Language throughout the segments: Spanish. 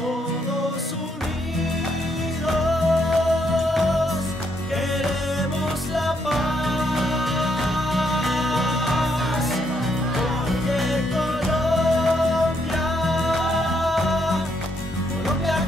Todos unidos queremos la paz, porque Colombia,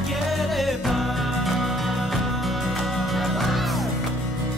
quiere paz.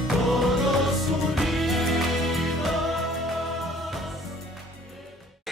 Todos unidos.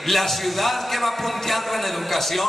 La ciudad que va punteando en educación,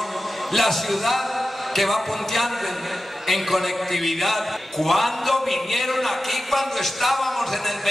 la ciudad que va punteando en, en conectividad. ¿Cuándo vinieron aquí cuando estábamos en el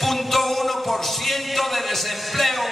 23.1% de desempleo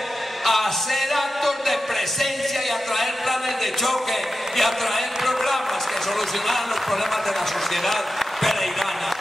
a hacer actos de presencia y a traer planes de choque y a traer programas que solucionaran los problemas de la sociedad pereirana?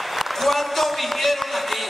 ¿Cuándo vinieron aquí?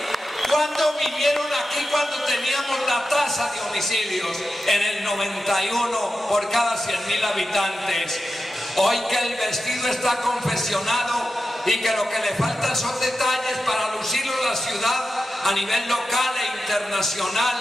¿Cuándo vinieron aquí cuando teníamos la tasa de homicidios en el 91 por cada 100.000 habitantes? Hoy que el vestido está confeccionado y que lo que le faltan son detalles para lucirlo en la ciudad a nivel local e internacional,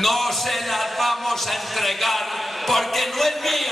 no se las vamos a entregar porque no es mía,